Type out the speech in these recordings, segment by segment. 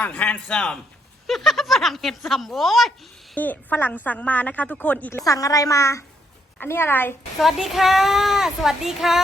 รั่ง handsome ฝรั่งเห็ดสัมโอ้ยนี่ฝรั่งสั่งมานะคะทุกคนอีกสั่งอะไรมา อันนี้อะไร สวัสดีค่ะ สวัสดีค่ะ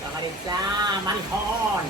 สวัสดีจ้ามันฮอน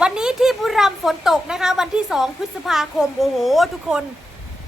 วันนี้ที่บุรีรัมย์ฝนตกนะคะ วันที่สองพฤษภาคมโอ้โห ทุกคน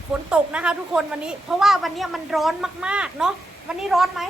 ฝนตกนะคะ ทุกคนวันนี้ เพราะว่าวันนี้มันร้อนมากๆเนาะวันนี้ร้อนไหม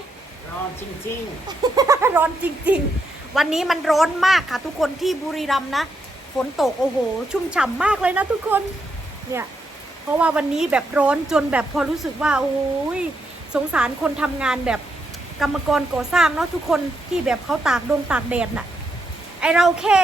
ร้อนจริงร้อนจริง ๆ วันนี้มันร้อนมากค่ะ ทุกคนที่บุรีรัมย์นะ ฝนตกโอ้โห ชุ่มฉ่ำมากเลยนะทุกคนเนี่ยเพราะว่าวันนี้แบบร้อนจนแบบพอรู้สึกว่าโอ้ยสงสารคนทำงานแบบกรรมกรก่อสร้างเนาะทุกคนที่แบบเขาตากดงตากแดดน่ะไอเราแค่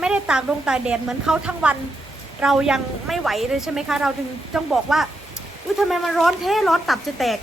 ไม่ได้ตากดงตากแดดเหมือนเขาทั้งวัน เรายังไม่ไหวเลยใช่ไหมคะ เราถึงต้องบอกว่าอุ้ยทำไมมันร้อนเท่ร้อนตับจะแตก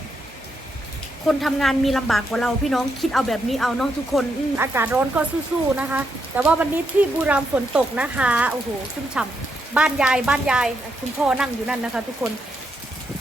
คนทำงานมีลำบากกว่าเราพี่น้องคิดเอาแบบนี้เอาเนาะทุกคนอือากาศร้อนก็สู้ๆนะคะ แต่ว่าวันนี้ที่บุรีรัมย์ฝนตกนะคะโอ้โหชุ่มฉ่ำบ้านยายบ้านยาย คุณพ่อนั่งอยู่นั่นนะคะ ทุกคน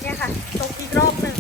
เนี่ยค่ะตกอีกรอบหนึ่ง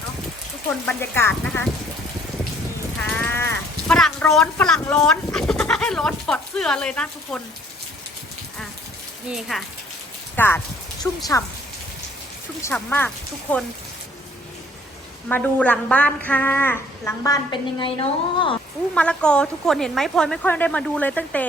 เนาะทุกคนบรรยากาศนะคะนี่ค่ะฝรั่งร้อนฝรั่งร้อน ร้อนปอดเสื้อเลยนะทุกคนอะนี่ค่ะอากาศชุ่มฉ่ำชุ่มฉ่ำมากทุกคน มาดูหลังบ้านค่ะ หลังบ้านเป็นยังไงเนาะอู้มะละกอทุกคนเห็นไหมพลอยไม่ค่อยได้มาดูเลยตั้งแต่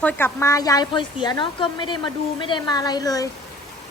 พลอยกลับมายายพลอยเสียเนาะก็ไม่ได้มาดูไม่ได้มาอะไรเลย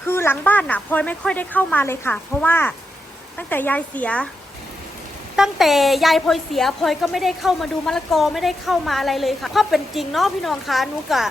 คือหลังบ้านน่ะพลอยไม่ค่อยได้เข้ามาเลยค่ะ เพราะว่าตั้งแต่ยายเสีย ตั้งแต่ยายพลอยเสียพลอยก็ไม่ได้เข้ามาดูมะละกอไม่ได้เข้ามาอะไรเลยค่ะความเป็นจริงเนาะพี่น้องคะนูกะ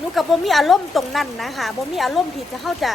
นูกับบ่มีอารมณ์ตรงนั้นนะคะบ่มีอารมณ์ที่จะเข้าจะ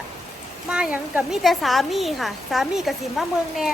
มาหยังกับมีแต่สามีค่ะ สามีกับสิมาเมืองแน่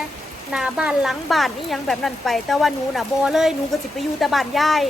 หน้าบ้านหลังบ้านนี่ยังแบบนั้นไป แต่ว่าหนูน่ะบ่เลยหนูก็สิไปอยู่แต่บ้านยาย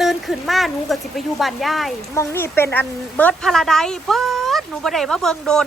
ตื่นขึ้นมาหนูก็สิไปอยู่บ้านยายมองนี่เป็นอันเบิร์ดพาราไดเบิร์ดหนูบ่ได้มาเบิงโดน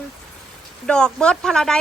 ดอกเบิร์ดพาราได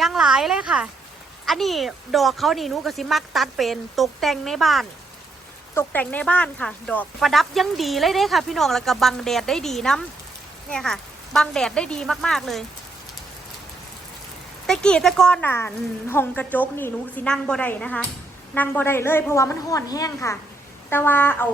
ยังหลายเลยค่ะ อันนี้ดอกเขานี่หนูก็สิมักตัดเป็นตกแต่งในบ้าน ตกแต่งในบ้านค่ะ ดอกประดับยังดีเลยเด้ค่ะ พี่น้องแล้วก็บังแดดได้ดีน้ำเนี่ยค่ะ บังแดดได้ดีมากๆเลย แต่กี้ต่ก่อนน่ะห้องกระจกนี่หนูสินั่งบ่ได้นะคะ นั่งบ่ได้เลยเพราะว่ามันห้อนแห้งค่ะ แต่ว่าเอา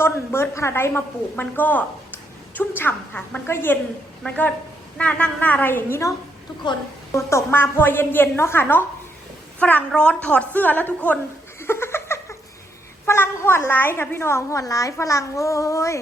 ต้นเบิร์ดพาราไดมาปลูกมันก็ชุ่มฉ่ำค่ะ มันก็เย็น มันก็น่านั่งน่าอะไรอย่างนี้เนาะทุกคนตกมาพอเย็นๆเนาะค่ะเนาะฝรั่งร้อนถอดเสื้อแล้วทุกคน ฝรั่งห่อนร้ายค่ะพี่น้องห่อนร้ายฝรั่งโอ้ย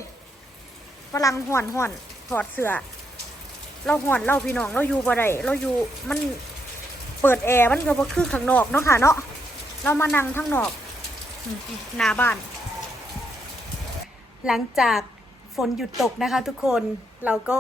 ฝรั่งห่อนห่อนถอดเสื้อ เราห่อนเราพี่น้องเราอยู่บ่ได้เราอยู่มันเปิดแอร์มันก็บ่คือข้างนอกเนาะค่ะเนาะเรามานั่งข้างนอกหน้าบ้าน หลังจากฝนหยุดตกนะคะ ทุกคนเราก็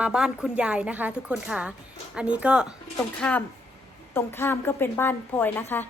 มาบ้านคุณยายนะคะ ทุกคนค่ะ อันนี้ก็ตรงข้ามตรงข้ามก็เป็นบ้านพลอยนะคะ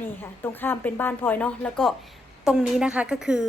นี่ค่ะ ตรงข้ามเป็นบ้านพลอยเนาะแล้วก็ตรงนี้นะคะก็คือ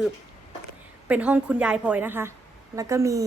เป็นห้องคุณยายพลอยนะคะ แล้วก็มี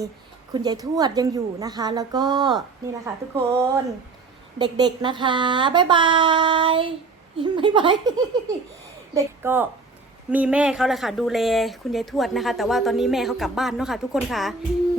คุณยายทวดยังอยู่นะคะ แล้วก็นี่นะคะทุกคนเด็กๆนะคะบ๊ายบายบ๊ายบายเด็กก็มีแม่เขาแหละค่ะ ดูแลคุณยายทวดนะคะ แต่ว่าตอนนี้แม่เขากลับบ้านเนาะค่ะทุกคนค่ะ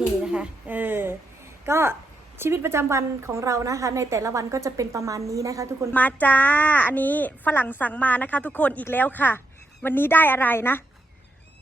นี่นะคะ เออ ก็ชีวิตประจำวันของเรานะคะ ในแต่ละวันก็จะเป็นประมาณนี้นะคะ ทุกคนมาจ้า อันนี้ฝรั่งสั่งมานะคะ ทุกคนอีกแล้วค่ะ วันนี้ได้อะไรนะ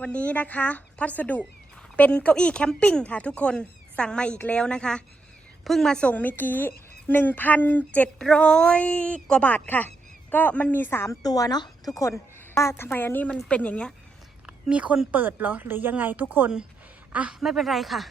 วันนี้นะคะ พัสดุ เป็นเก้าอี้แคมปิ้งค่ะทุกคนสั่งมาอีกแล้วนะคะ เพิ่งมาส่งเมื่อกี้หนึ่งพันเจ็ดร้อยกว่าบาทค่ะ ก็มันมีสามตัวเนาะทุกคนว่าทำไมอันนี้มันเป็นอย่างเงี้ย มีคนเปิดเหรอหรือยังไงทุกคน อะ ไม่เป็นไรค่ะ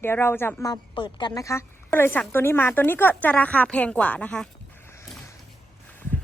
เดี๋ยวเราจะมาเปิดกันนะคะ ก็เลยสั่งตัวนี้มาตัวนี้ก็จะราคาแพงกว่านะคะ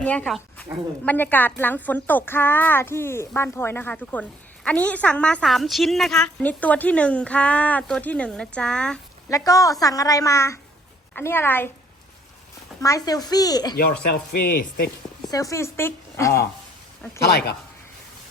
เนี่ยค่ะ บรรยากาศหลังฝนตกค่ะที่บ้านพลอยนะคะ ทุกคน อันนี้สั่งมาสามชิ้นนะคะอันนี่ตัวที่หนึ่งค่ะ ตัวที่หนึ่งนะจ๊ะ แล้วก็สั่งอะไรมา อันนี้อะไรไม้เซลฟี่ your selfie stick เซลฟี่สติ๊กอ๋อโอเคเท่าไหร่ครับ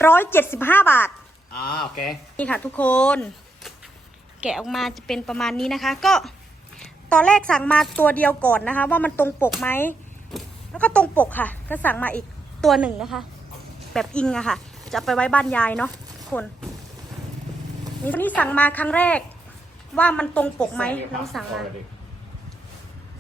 ร้อยเจ็ดสิบห้าบาทอ่าโอเค นี่ค่ะทุกคน แกะออกมาจะเป็นประมาณนี้นะคะ ก็ตอนแรกสั่งมาตัวเดียวก่อนนะคะ ว่ามันตรงปกไหม แล้วก็ตรงปกค่ะ ก็สั่งมาอีกตัวหนึ่งนะคะ แบบอิงอะค่ะ จะเอาไปไว้บ้านยายเนาะทุก คนนี่ตัวนี้สั่งมาครั้งแรก ว่ามันตรงปกไหมน้องสั่งมา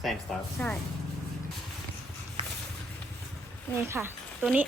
same style ใช่ นี่ค่ะ ตัวนี้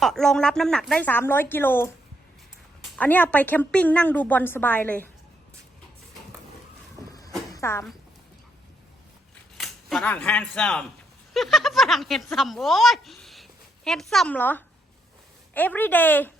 ก็รองรับน้ำหนักได้300กิโล อันนี้เอาไปแคมปิ้งนั่งดูบอลสบายเลยสามฝรั่ง handsome ฝรั่งเห็ดซัมโอ้ยเห็ดซัมเหรอ everyday โอ้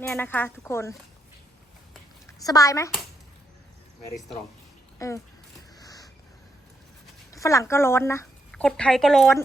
เนี่ยนะคะ ทุกคน สบายไหม very strong เออฝรั่งก็ร้อนนะคนไทยก็ร้อน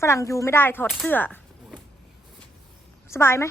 ฝรั่งอยู่ไม่ได้ถอดเสื้อ สบายไหม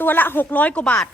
ตัวละหกร้อยกว่าบาท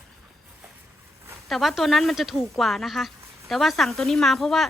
แต่ว่าตัวนั้นมันจะถูกกว่านะคะ แต่ว่าสั่งตัวนี้มาเพราะว่า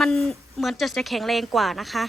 มันเหมือนจะจะแข็งแรงกว่านะคะ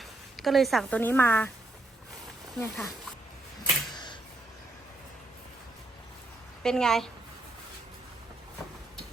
ก็เลยสั่งตัวนี้มา เนี่ยค่ะ เป็นไง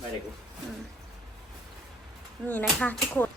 very good นี่นะคะทุกคน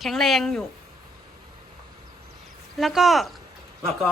แข็งแรงอยู่ แล้วก็ แล้วก็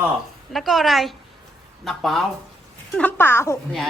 แล้วก็อะไร น้ำเปล่า น้ำเปล่านี่ไง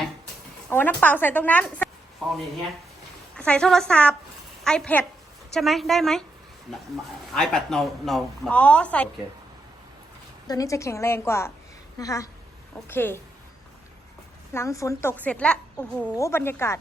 โอ้น้ำเปล่าใส่ตรงนั้น พอนี่ไงใส่โทรศัพท์ iPad ใช่ไหมได้ไหม iPad no no อ๋อ ใส่โอเคตัวนี้จะแข็งแรงกว่า นะคะ โอเค หลังฝนตกเสร็จแล้ว โอ้โห บรรยากาศ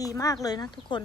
ดีมากเลยนะทุกคน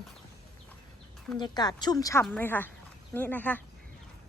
บรรยากาศชุ่มฉ่ำเลยค่ะ นี่นะคะ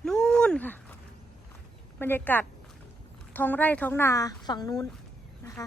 นู่นค่ะ บรรยากาศท้องไร่ท้องนาฝั่งนู้นนะคะ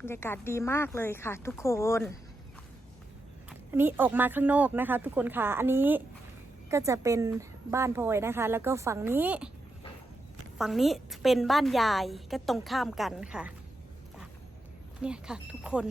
บรรยากาศดีมากเลยค่ะ ทุกคน อันนี้ออกมาข้างนอกนะคะ ทุกคนค่ะ อันนี้ก็จะเป็นบ้านพลอยนะคะ แล้วก็ฝั่งนี้ ฝั่งนี้เป็นบ้านยายก็ตรงข้ามกันค่ะ เนี่ยค่ะทุกคน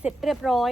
เสร็จเรียบร้อย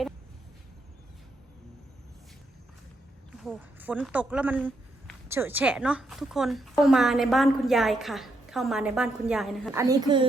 โอ้โหฝนตกแล้วมันเฉอะแฉะเนาะทุกคนเข้ามาในบ้านคุณยายค่ะ เข้ามาในบ้านคุณยายนะคะ อันนี้คือ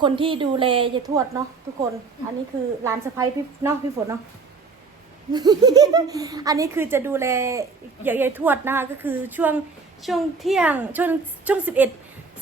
คนที่ดูแลยายทวดเนาะทุกคน อันนี้คือหลานสะใภ้พี่เนาะพี่ฝนเนาะ อันนี้คือจะดูแลยายยายทวดนะคะก็คือช่วง ช่วงเที่ยงช่วงช่วงสิบเอ็ด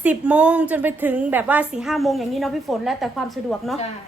สิบโมงจนไปถึงแบบว่าสี่ห้าโมงอย่างนี้เนาะพี่ฝนแล้วแต่ความสะดวกเนาะใช่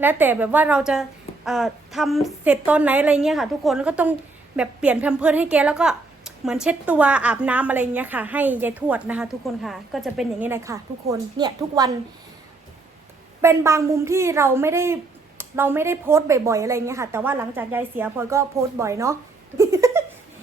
แล้วแต่แบบว่าเราจะเอ่อทำเสร็จตอนไหนอะไรเงี้ยค่ะ ทุกคนแล้วก็ต้องแบบเปลี่ยนแพมเพิร์สให้แกแล้วก็เหมือนเช็ดตัวอาบน้ำอะไรเงี้ยค่ะ ให้ยายทวดนะคะ ทุกคนค่ะ ก็จะเป็นอย่างนี้นะคะทุกคนเนี่ยทุกวัน เป็นบางมุมที่เราไม่ได้เราไม่ได้โพสต์บ่อยๆอะไรเงี้ยค่ะ แต่ว่าหลังจากยายเสียพลอยก็โพสต์บ่อยเนาะ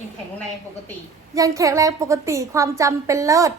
ยังแข็งแรงปกติ ยังแข็งแรงปกติความจำเป็นเลิศ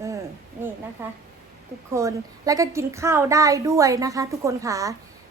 อืมนี่นะคะ ทุกคนแล้วก็กินข้าวได้ด้วยนะคะ ทุกคนค่ะ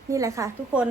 นี่แหละค่ะ ทุกคน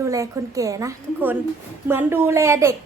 ดูแลคนแก่นะทุกคนเหมือนดูแลเด็ก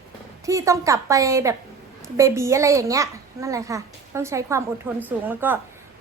ที่ต้องกลับไปแบบเบบีอะไรอย่างเงี้ย นั่นแหละค่ะ ต้องใช้ความอดทนสูงแล้วก็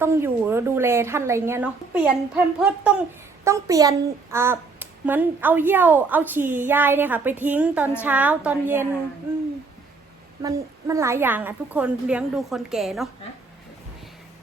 ต้องอยู่ดูแลท่านอะไรเงี้ยเนาะเปลี่ยนแพมเพิร์ต้องต้องเปลี่ยนอ่า เหมือนเอาเยี่ยวเอาฉี่ยายเนี่ยค่ะ ไปทิ้งตอนเช้าตอนเย็นอืมมันมันหลายอย่างอะ ทุกคนเลี้ยงดูคนแก่เนาะฮะ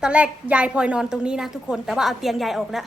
ตอนแรกยายพลอยนอนตรงนี้นะทุกคนแต่ว่าเอาเตียงยายออกแล้ว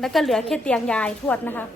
แล้วก็เหลือแค่เตียงยายทวดนะคะ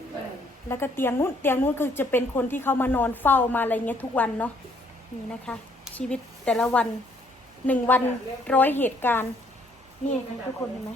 แล้วก็เตียงนู้นเตียงนู้นคือจะเป็นคนที่เขามานอนเฝ้ามาอะไรเงี้ยทุกวันเนาะนี่นะคะ ชีวิตแต่ละวันหนึ่งวันร้อยเหตุการณ์ นี่ค่ะทุกคนเห็นไหม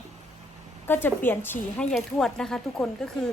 ก็จะเปลี่ยนฉี่ให้ยายทวดนะคะ ทุกคนก็คือ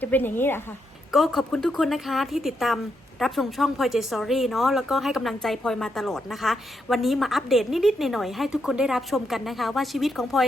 จะเป็นอย่างนี้แหละค่ะ ก็ขอบคุณทุกคนนะคะที่ติดตามรับชมช่องพลอยเจสอรี่เนาะแล้วก็ให้กำลังใจพลอยมาตลอดนะคะ วันนี้มาอัปเดตนิดๆหน่อยๆให้ทุกคนได้รับชมกันนะคะ ว่าชีวิตของพลอย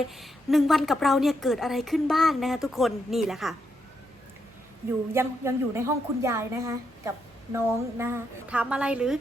หนึ่งวันกับเราเนี่ยเกิดอะไรขึ้นบ้างนะคะ ทุกคนนี่แหละค่ะ อยู่ยังยังอยู่ในห้องคุณยายนะคะ กับ น้องนะคะถามอะไรหรือ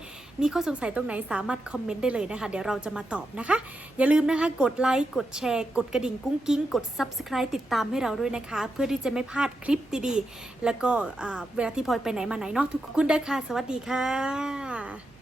มีข้อสงสัยตรงไหนสามารถคอมเมนต์ได้เลยนะคะ เดี๋ยวเราจะมาตอบนะคะ อย่าลืมนะคะกดไลค์กดแชร์ กดกระดิ่งกุ้งกิ้ง กด Subscribe ติดตามให้เราด้วยนะคะ เพื่อที่จะไม่พลาดคลิปดีๆ แล้วก็เวลาที่พลอยไปไหนมาไหนเนาะทุกคนเด้วยค่ะ สวัสดีค่ะ